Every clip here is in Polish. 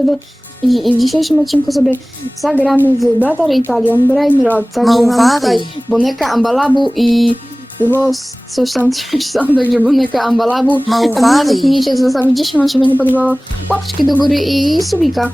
widzowie, i, i w dzisiejszym odcinku sobie zagramy w Better Italian Brain Rot. Także mam Małwary. tutaj Boneka Ambalabu i Los, coś tam, coś tam, także Boneka Ambalabu. Jak mnie Małwary. zapomnicie zostawić 10, wam się będzie podobało łapeczki do góry i subika.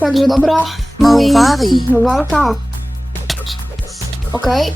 Także dobra, no i Małwary. walka. Okej.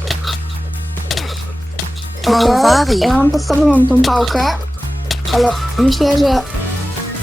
Małwary. Okej, Ja mam podstawową tą pałkę, ale myślę, że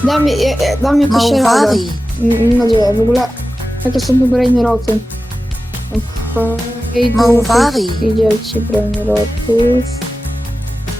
dam, je- je- dam jakoś radę. Mam nadzieję. W ogóle jakie są tu brain roty. Okej, Małwary. Idzie ci brain rotów.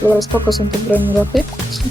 Dobra, spoko są te brain roty.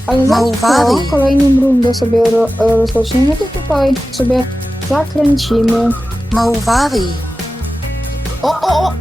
Ale za Małwary. to kolejną rundę sobie ro, e, rozpoczniemy, to tutaj sobie zakręcimy. Małwary. O, o, o!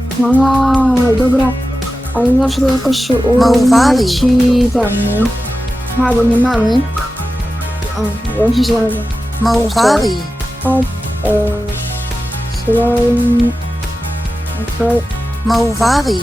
A, dobra. Ale zawsze to jakoś się Małwary. ci tam, nie? A, bo nie mamy. A, bo myślałem, że... Małwary. Hop, e, slime... Okej. Małwary.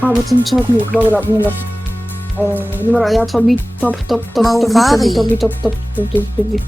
A, bo ten czarnik, dobra, nie. E, dobra, ja tobi, top, top, top, tobi, Małwary. tobi, tobi, top, top, top, top, tobi.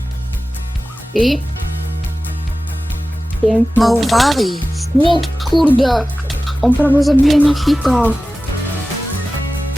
I? Pięknie. Małwary. O kurde! On prawie zabije na hita.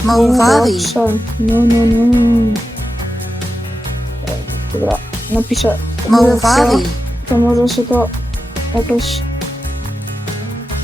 Małwary. No, no, no, no. Napiszę. Małwary. To może się to jakoś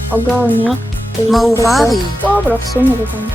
ogarnia. żeby to- Dobra, w sumie to tam.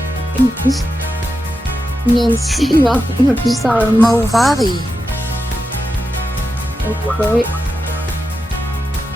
Więc ja napisałem. Małwary. Okej.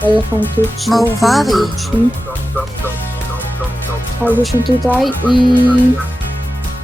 Elefantuci. Małwary. Albośmy tutaj i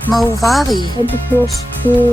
Małwary. ja po prostu...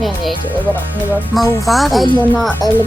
Nie, nie idzie, dobra, nie bardzo. Małwary. Albo na el...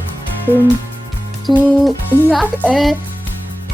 Tu... Jak? E...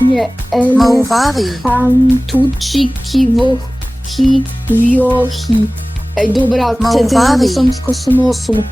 Nie, el... Małwary. Pantucci kiwochi wiochi. Ej, dobra, te, nazwy są z kosmosu.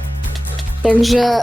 Także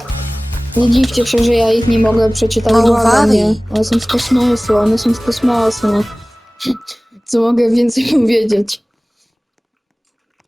nie dziwcie się, że ja ich nie mogę przeczytać Małwary. ładnie. One są z kosmosu, one są z kosmosu. Co mogę więcej powiedzieć?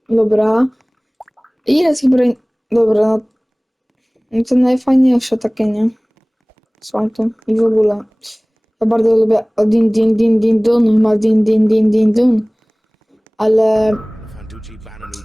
Dobra. Ile jest brain... Dobra, no... no to najfajniejsze takie, nie? Są tu i w ogóle. Ja bardzo lubię din din din din dun, ma din din din din dun. Ale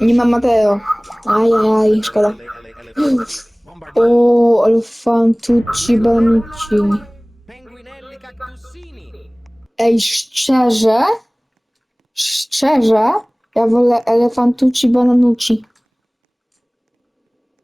nie ma Mateo. Ajajaj, szkoda. O. Penguinelli Cactussini. Ej, szczerze? Szczerze? Ja wolę Elefantucci Bananucci.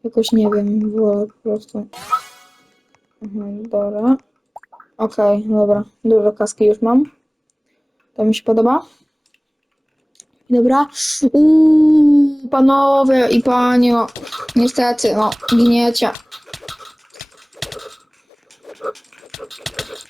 Jakoś nie wiem, wolę po prostu. Mhm, dobra. Okej, dobra. Dużo kaski już mam. To mi się podoba. Dobra. Uuu, panowie i panie, no, niestety, no, giniecie.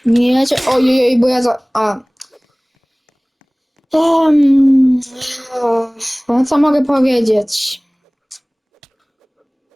Giniecie, ojej, bo ja za... A. Um, no co mogę powiedzieć?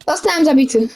Zostałem zabity.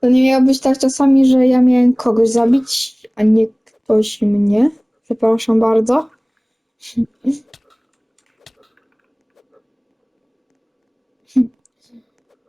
To nie miało być tak czasami, że ja miałem kogoś zabić, a nie ktoś mnie. Przepraszam bardzo.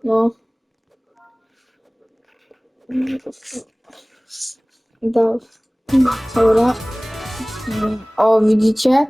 No. Dobra. O, widzicie?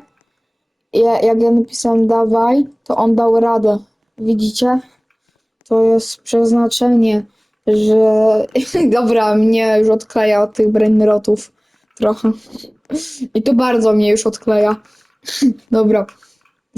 Ja, jak ja napisałem dawaj, to on dał radę. Widzicie? To jest przeznaczenie, że... Dobra, mnie już odkleja od tych brainrotów. Trochę. I to bardzo mnie już odkleja. Dobra.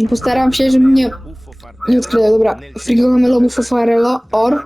Postaram się, żeby mnie nie odkleja. Dobra. Frigo Camelo Buffo Farello. Or.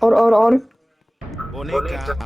Or, or, or.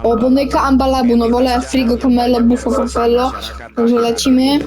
O, Boneka Ambalabu. No wolę Frigo Camelo Buffo Farello. Także lecimy.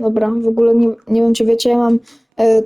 Dobra, w ogóle nie, nie wiem czy wiecie, ja mam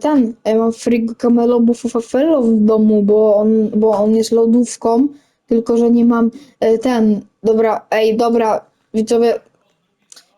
ten, ja mam Frigo Camelo Buffafello w domu, bo on, bo on jest lodówką, tylko że nie mam e, ten, dobra, ej, dobra, widzowie,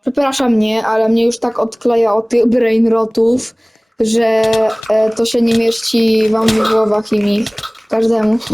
przepraszam mnie, ale mnie już tak odkleja od tych brainrotów, że e, to się nie mieści wam w głowach i mi, każdemu.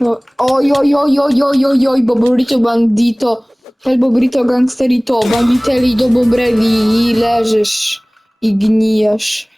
No, oj, oj, oj, oj, oj, oj, oj, Boborito Bandito, albo Brito Gangsterito, Banditelli do Bobrewi i leżysz i gnijesz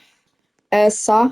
Esa.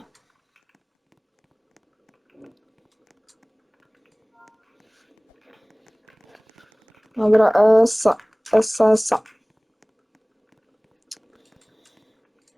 Dobra, Esa, Esa, Esa.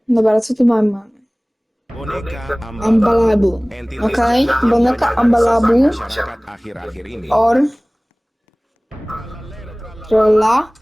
Dobra, co tu mamy? Ambalabu. Ok, boneka Ambalabu. Or. Trolla.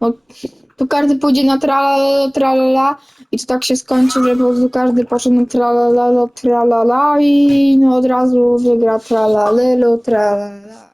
Okay tu każdy pójdzie na tralala, tralala i to tak się skończy, że po prostu każdy poszedł na tralala, tralala i no od razu wygra tralalelo, tralala.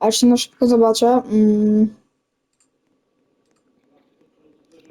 A jeszcze na szybko zobaczę. Mm.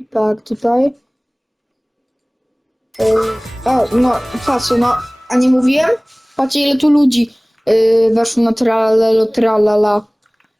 Tak, tutaj. O, no, patrzcie, no, a nie mówiłem? Patrzcie, ile tu ludzi yy, weszło na tralalelo, tralala.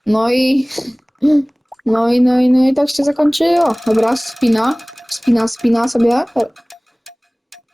No i... No i, no i, no i tak się zakończyło. Dobra, spina, spina, spina sobie.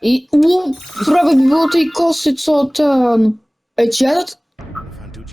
I, ło, prawie by było tej kosy, co ten... Ej, czy ja.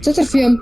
Co trafiłem?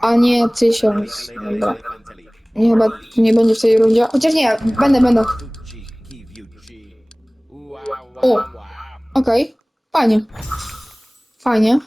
A nie, tysiąc. Dobra. Nie, chyba nie będzie w tej rundzie. Chociaż nie, będę, będę. O, okej. Fajnie. Fajnie.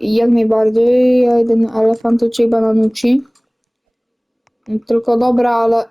Jak najbardziej. Ja na Elefantucci i Bananucci. Tylko dobra, ale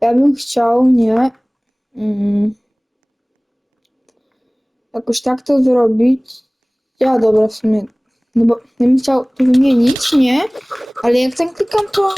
ja bym chciał, nie? Mm, jakoś tak to zrobić. Ja dobra w sumie. No bo ja bym chciał to wymienić, nie? Ale jak tam klikam, to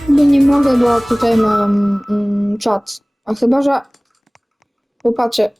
jakby nie mogę, bo tutaj mam mm, czat. A chyba, że popatrzę,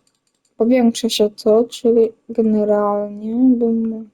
powiększę się to, czyli generalnie bym...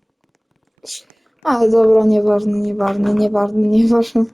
Ale dobra, nieważne, nieważne, nieważne, nieważne.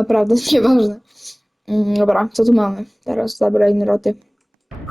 Naprawdę nieważne. Mm, Dobra, co tu mamy? Teraz za brainroty.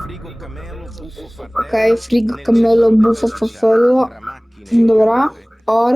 Frigo Camelo, Buffo Fardello, Okej, Frigo Camelo, Buffo Fafello. Dobra. Or.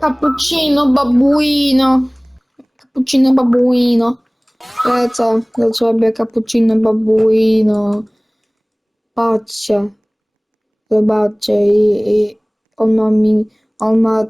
Cappuccino babuino. Cappuccino babuino. Lecę do ciebie, cappuccino babuino. Patrzcie. Zobaczcie i, i on ma mi, on ma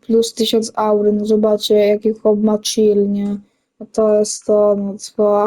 plus 1000 aury, no zobaczcie jaki chłop ma chill, nie? No to jest to, no co?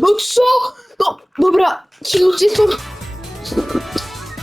No co? No, dobra, ci ludzie są...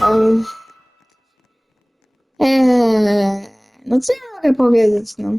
Ej. Eee, no co ja mogę powiedzieć, no?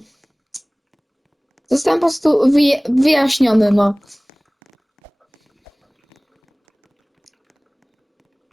Zostałem po prostu wyja- wyjaśniony, no.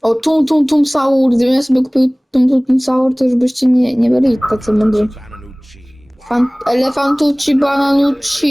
O, tum tum tum saur, gdybym ja sobie kupił tum tum saur, to już byście nie, nie byli tacy mądrzy. Fan elefantucci, bananucci.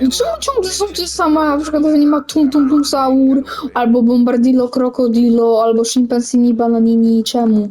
I czemu ciągle są te same, na przykład nie ma tum tum tum saur, albo bombardillo crocodillo, albo schimpansini bananini, czemu?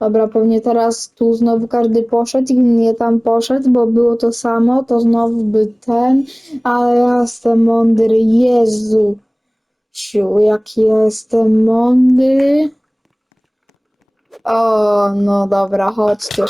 Dobra, pewnie teraz tu znowu każdy poszedł i nie tam poszedł, bo było to samo, to znowu by ten, ale ja jestem mądry, Jezu. Siu, jak ja jestem mądry. O, no dobra, chodź tu.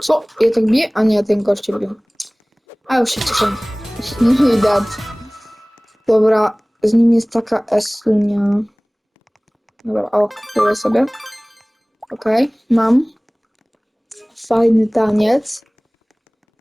Co? Ja tak biję? A nie, ten goście bił. A już się cieszę. I dat. Dobra, z nim jest taka Esunia. Dobra, o, kupuję sobie. Okej, mam. Fajny taniec.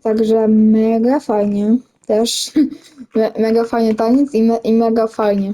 Także mega fajnie. Też me, mega fajny taniec i, me, i mega fajnie.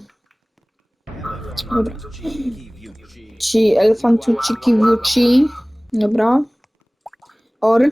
Dobra. Ci elefantuci kiwiuci. Dobra. Or.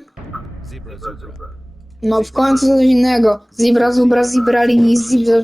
No w końcu coś innego. Zebra, zubra, zibralini, zibra,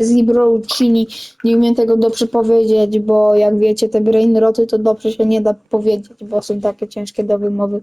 zibroucini. Nie umiem tego dobrze powiedzieć, bo jak wiecie, te brainroty to dobrze się nie da powiedzieć, bo są takie ciężkie do wymowy.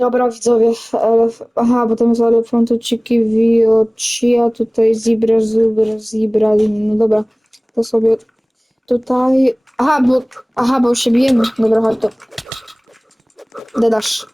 Dobra, widzowie. elef- Aha, bo tam jest elefantuciki, wioci, a tutaj zebra, zubra, zibralini. No dobra, to sobie tutaj... Aha, bo, aha, bo się bijemy. Dobra, chodź to. Dedasz.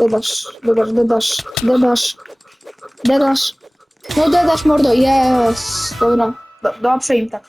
Dedasz, dedasz, dedasz, dedasz, dedasz. No dedasz mordo, jest. Dobra, do, dobrze im tak.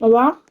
Dobra.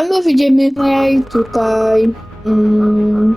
A my widzimy Ej, tutaj. Mm.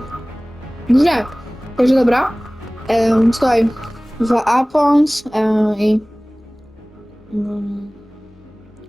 Także dobra. Um, słuchaj. Dwa Apons i mm,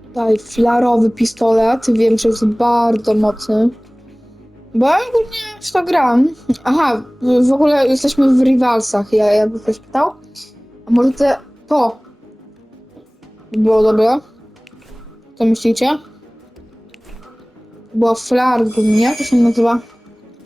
tutaj flarowy pistolet. Wiem, że jest bardzo mocny. Bo ja ogólnie w to gram. Aha, w- w ogóle jesteśmy w Rivalsach, ja, jakby ktoś pytał. A może te, to było dobre? Co myślicie? Było flar, nie? Jak to się nazywa?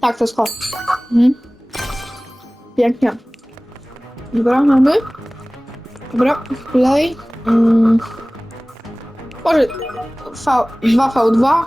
Tak, to jest to. Mhm. Pięknie. Dobra, mamy. Dobra, play. Mm. Może V, 2V2.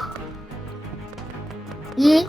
Mm.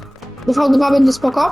Do V2 będzie spoko.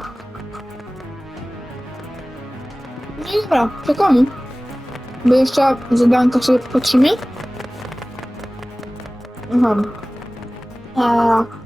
No i dobra, czekamy. Bo jeszcze zadanka sobie popatrzymy. Aha. A,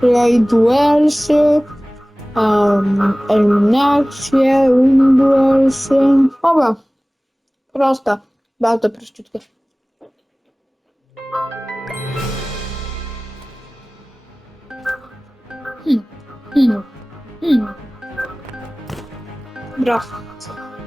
play duelsy. Um, eliminacje, win duelsy. Dobra. Proste. Bardzo prościutkie. Hmm. Hmm. Hmm. Dobra.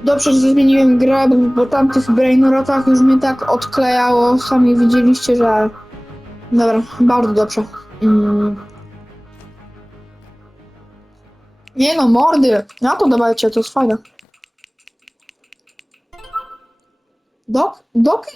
Dobrze, że zmieniłem grę, bo, bo tamtych brainrotach już mnie tak odklejało. Sami widzieliście, że... Dobra, bardzo dobrze. Mm. Nie no, mordy! Na to dawajcie, to jest fajne. Dok? Dok?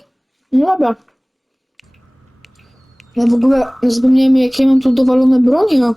No dobra. Ja w ogóle zapomniałem jakie mam tu dowalone broni, no.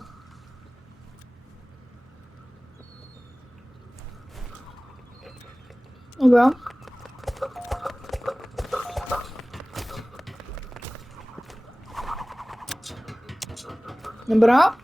Dobra. Dobra.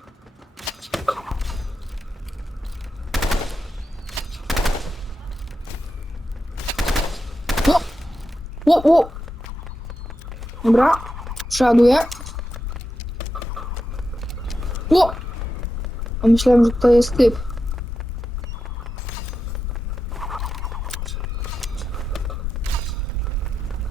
O! O, o! Dobra. Przeładuję. O! A myślałem, że to jest typ.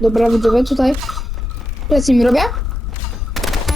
Dobra, widzowie, tutaj. Plecy mi robię.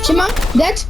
Siema, dead.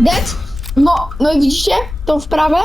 Dead. No, no i widzicie? Tą wprawę?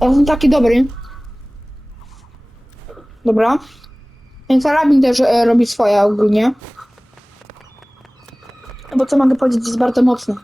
On jest taki dobry. Dobra. Ten karabin też e, robi swoje ogólnie. No Bo co mogę powiedzieć, jest bardzo mocny.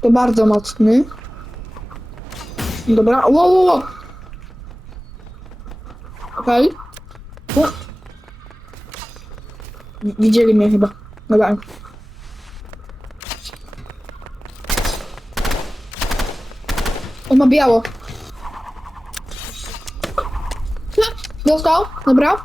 To bardzo mocny. Dobra. Wow, wow, wow. Okej. Widzieli mnie chyba. Dobra. On ma biało. Dostał. Dobra.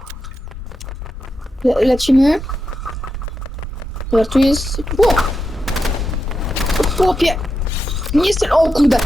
Le lecimy. Dobra, tu jest... Ło! Chłopie! Nie jest... O kurde!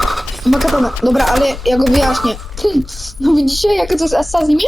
Ma katana. Dobra, ale ja go wyjaśnię. No widzicie, jaka to jest essa z nimi?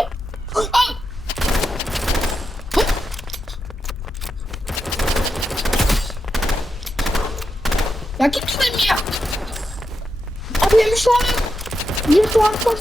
A! Jaki tutaj mnie? A ja myślałem, że to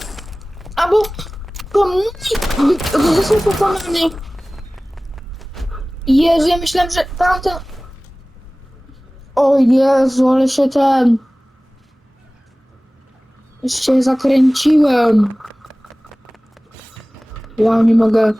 albo... Pomnik... To są pokonany. Jezu, ja myślałem, że tamten... O Jezu, ale się ten... Się zakręciłem. Ja nie mogę.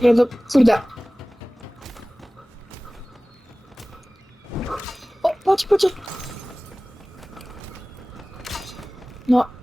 Ja do... Kurde. O, patrz, patrz. No.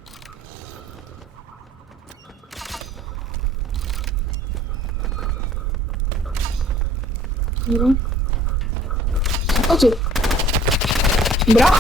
Dobra. O ty. Dobra.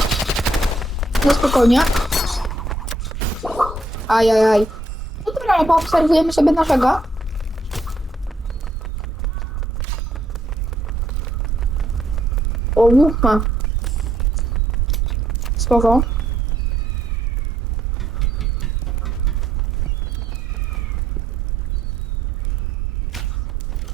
No spokojnie. Ajajaj. No dobra, ale poobserwujemy sobie naszego. O, łuk ma. Spoko.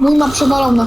Mój ma przewalone.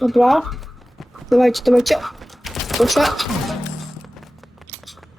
Dobra. Dawajcie, dawajcie. Proszę.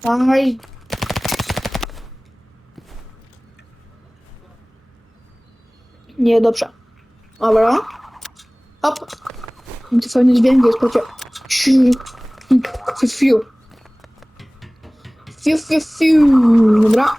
Dawaj. Nie, dobrze. Dobra. Hop. To fajny dźwięk jest, patrzcie. Fiu, fiu. Fiu, fiu, fiu. Dobra.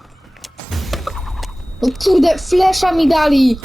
No kurde, flesza mi dali.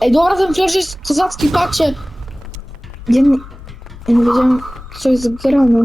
Ej, dobra, ten flash jest kozacki, patrzcie. Ja nie, ja nie wiedziałem, co jest grane.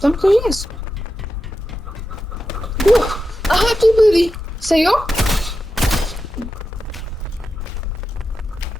Tam ktoś jest. Uch, aha, tu byli. Serio?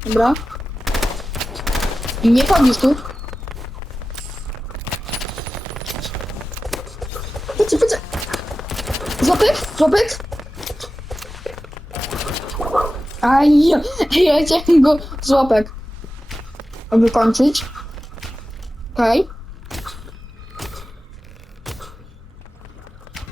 Dobra. Nie chodzisz tu. Chodźcie, chodźcie. Złapek? Złapek? Aj, ja, chciałem go z łapek wykończyć. Okej.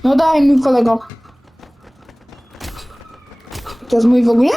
No daj mi kolego. To jest mój w ogóle?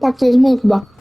Tak, to jest mój chyba.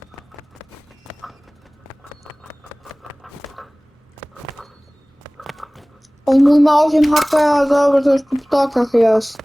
On mój ma 8 HP, a dobra, to już po ptokach jest.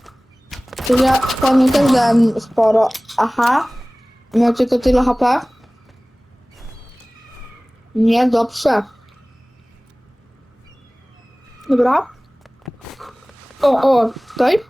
To ja panu też dałem sporo. Aha. Miał tylko tyle HP? Nie, dobrze. Dobra. O, o, tutaj.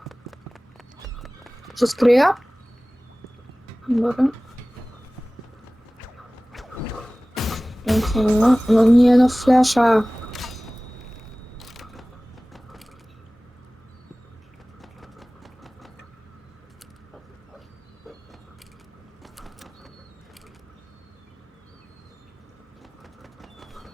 Się skryje. Dobra. No nie, no flesza.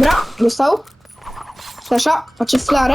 Dobra, dostał. Flesza, znaczy flarę.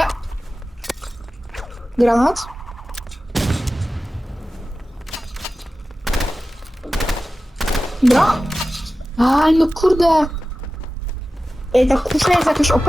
Granat. Dobra. Aj, no kurde. Ej, ta kusza jest jakaś OP.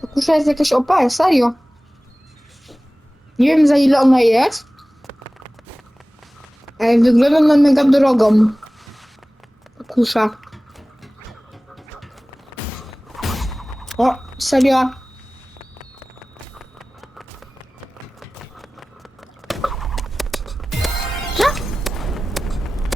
Ta kusza jest jakaś OP, serio. Nie wiem za ile ona jest. Ej, wygląda na mega drogą. Ta kusza. Serio. Co?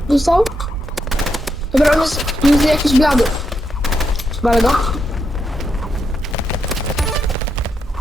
Dostał? Dobra, on jest, jest jakiś blady. Balę go.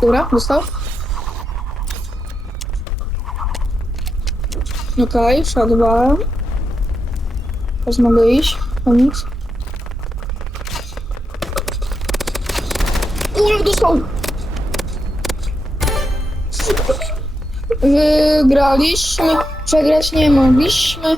Dobra, dostał. Okej, okay, szadowałem. Teraz mogę iść, pomóc. Ule, Wygraliśmy, przegrać nie mogliśmy.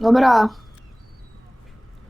Dobra.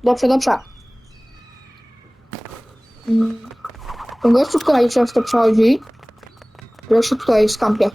Dobrze, dobrze. Mm. Ten gościu tutaj często przechodzi. Ja się tutaj skampię.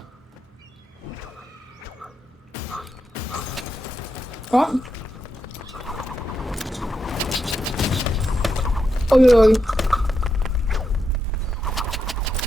O! Oj, oj.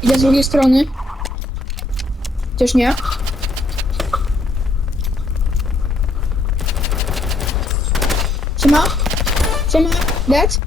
Idę z drugiej strony. Chociaż nie. Siema. Siema. Dead.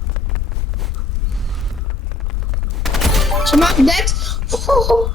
Siema. Dead. Uhuhu.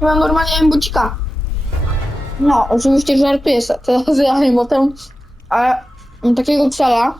Ja mam normalnie embucika. No, oczywiście żartuję se- teraz ja emotem, ale mam takiego cela.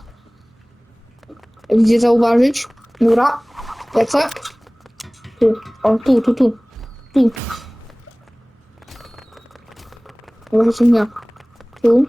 Gdzie zauważyć? Dobra. Lecę. Tu. O, tu, tu, tu. Tu. Może nie. Tu.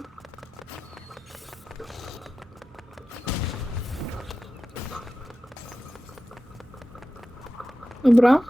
Dobra.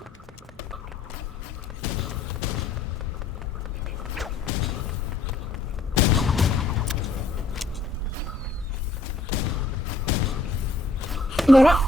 Dobra.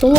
Tu.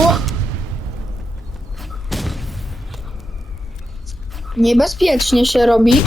Niebezpiecznie się robi.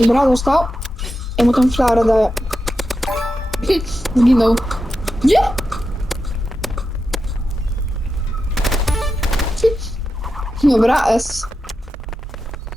Dobra, dostał. Ja mu tą flarę daję. Zginął. Nie? Dobra, S.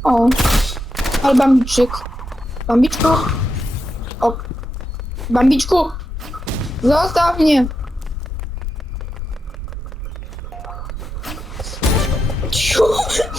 O. Ale bambiczyk. Bambiczku. O. Bambiczku. Zostaw mnie.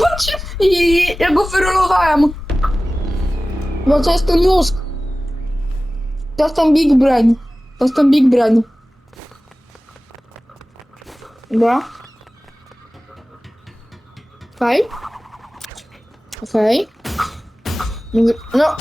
Patrzcie, i ja go wyrolowałem. Bo to jest ten mózg. To jest ten Big Brain. To jest ten Big Brain. Dobra. Okej. Okej. No.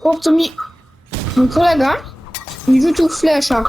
Chłopcu mi... Mój kolega mi rzucił flesza.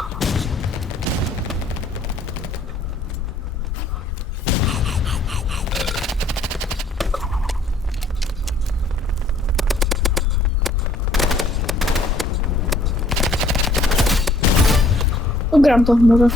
Ugram to może.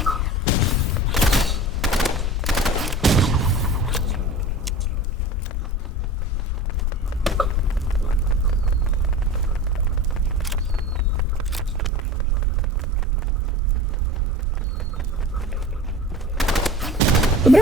Dobra.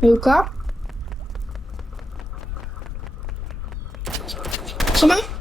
Piłka. Trzymaj.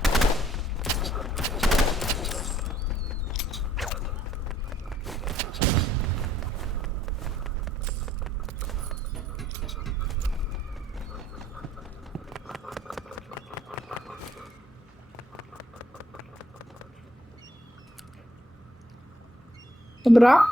Dobra.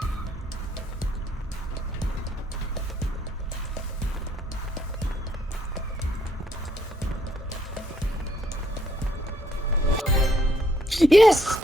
Jest!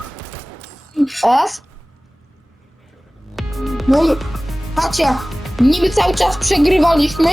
S? No patrzcie, niby cały czas przegrywaliśmy,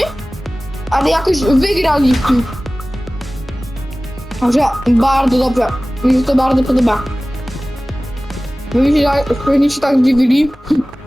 ale jakoś wygraliśmy. Także bardzo dobrze. Mi się to bardzo podoba. Wy się, się tak zdziwili.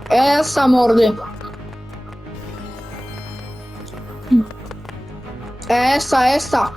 Esa mordy. Esa, esa.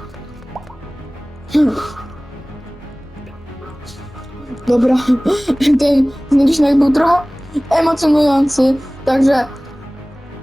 Dobra, ten odcinek był trochę emocjonujący, także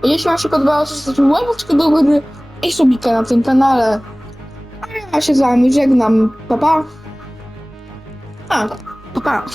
jeśli wam się podobało, to zostawcie łapeczkę do góry i subika na tym kanale. A ja się z wami żegnam. Pa, pa. A, pa, pa.